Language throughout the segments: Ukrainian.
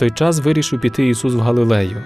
той час вирішив піти Ісус в Галилею,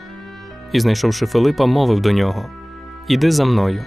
і, знайшовши Филипа, мовив до нього: Іди за мною.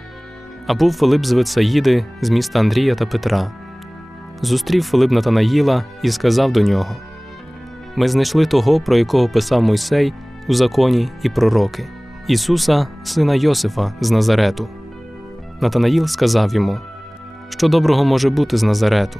А був Филип з Вицаїди, з міста Андрія та Петра. Зустрів Филип Натанаїла і сказав до нього: Ми знайшли того, про якого писав Мойсей у законі і пророки, Ісуса, сина Йосифа з Назарету. Натанаїл сказав йому: Що доброго може бути з Назарету?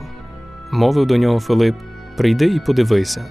Мовив до нього Филип: Прийди і подивися.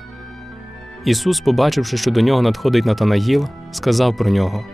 Ісус, побачивши, що до нього надходить Натанаїл, сказав про нього: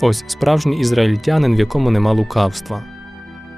Ось справжній ізраїльтянин, в якому нема лукавства.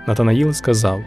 Натанаїл сказав: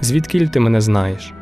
Звідкіль ти мене знаєш?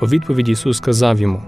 У відповідь Ісус сказав йому: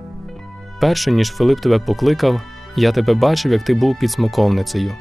Перше, ніж Филип тебе покликав, я тебе бачив, як ти був під смоковницею.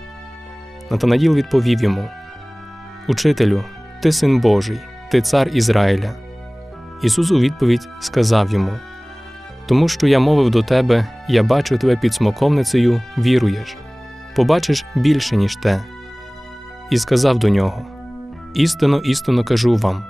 Натанаїл відповів йому: Учителю, ти син Божий, ти цар Ізраїля. Ісус у відповідь сказав йому: Тому що я мовив до тебе, я бачив тебе під смоковницею, віруєш, побачиш більше, ніж те. І сказав до нього: Істинно, істинно кажу вам: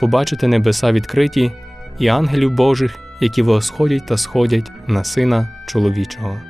побачите небеса відкриті і ангелів Божих, які восходять та сходять на Сина чоловічого.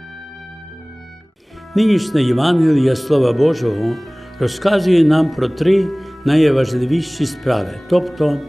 Нинішнє Євангеліє Слова Божого розказує нам про три найважливіші справи, тобто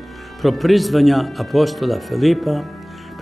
про призвання апостола Филипа,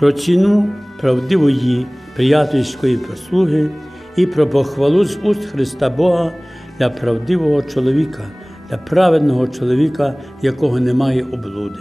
про ціну правдивої приятельської послуги і про похвалу з уст Христа Бога для правдивого чоловіка, для праведного чоловіка, якого немає облуди.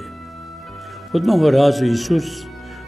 Одного разу Ісус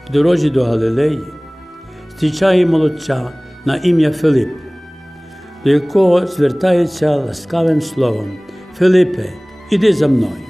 в дорозі до Галилеї зустрічає молодця на ім'я Филип до якого звертається ласкавим словом Филипе, іди за мною.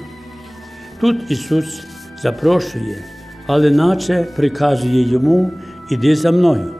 Тут Ісус запрошує, але наче приказує йому Іди за мною.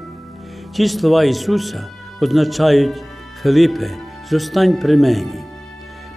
Ті слова Ісуса означають Филипе, зостань при мені,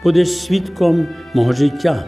будеш свідком мого життя,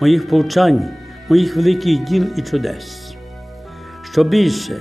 моїх повчань, моїх великих діл і чудес. Що більше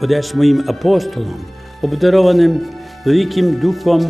будеш моїм апостолом, обдарованим великим духом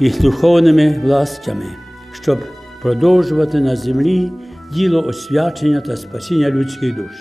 і духовними властями, щоб продовжувати на землі діло освячення та спасіння людських душ.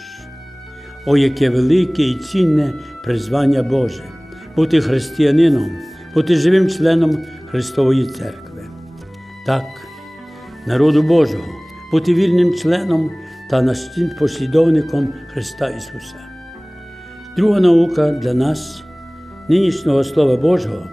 О, яке велике і цінне призвання Боже, бути християнином, бути живим членом Христової Церкви. Так, народу Божого, бути вільним членом та настін послідовником Христа Ісуса. Друга наука для нас нинішнього Слова Божого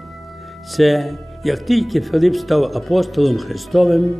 це як тільки Филип став апостолом Христовим,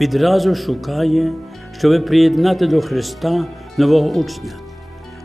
відразу шукає, щоб приєднати до Христа нового учня.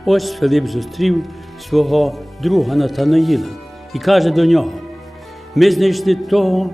Ось Филип зустрів свого друга Натанаїла і каже до нього: ми знайшли того,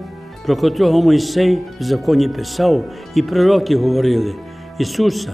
про котрого Мойсей в законі писав, і пророки говорили Ісуса,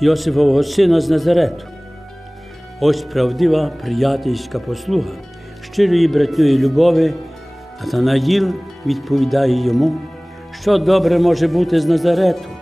Йосифового Сина з Назарету. Ось правдива приятельська послуга щирої братньої любові, Натанаїл відповідає йому, що добре може бути з Назарету.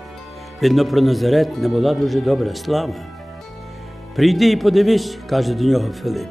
Видно, про Назарет не була дуже добра слава. Прийди і подивись, каже до нього Филип.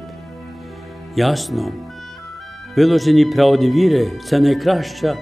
Ясно, виложені правди віри це найкраща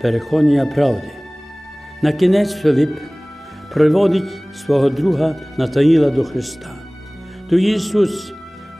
переконання правди. На кінець Филип приводить свого друга Натаїла до Христа. То Ісус,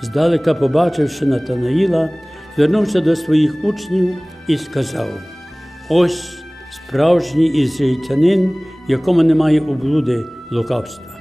здалека побачивши Натанаїла, звернувся до своїх учнів і сказав: Ось справжній ізраїльтянин, в якому немає облуди лукавства.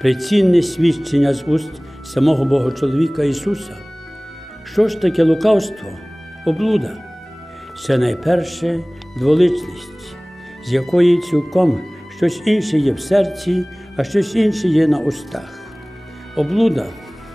Прицінне свідчення з уст самого Бога чоловіка Ісуса. Що ж таке лукавство? Облуда? Це найперше дволичність, з якої цілком щось інше є в серці, а щось інше є на устах. Облуда,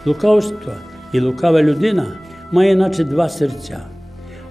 лукавство і лукава людина має наче два серця.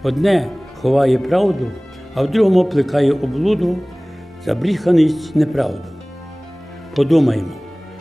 Одне ховає правду, а в другому плекає облуду, забріханість неправду. Подумаймо,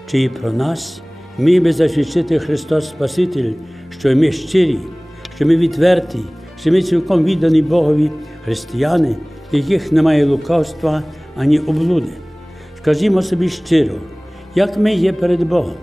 чи і про нас міг би засвідчити Христос Спаситель, що ми щирі, що ми відверті, що ми цілком віддані Богові християни, яких немає лукавства ані облуди. Скажімо собі щиро, як ми є перед Богом.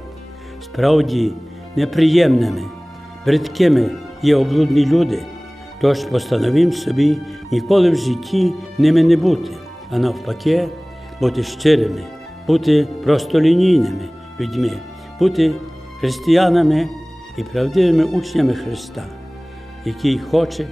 Справді неприємними, бридкими є облудні люди, тож постановім собі ніколи в житті ними не бути, а навпаки, бути щирими, бути простолінійними людьми, бути християнами і правдивими учнями Христа. який хоче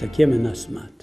такими нас мати.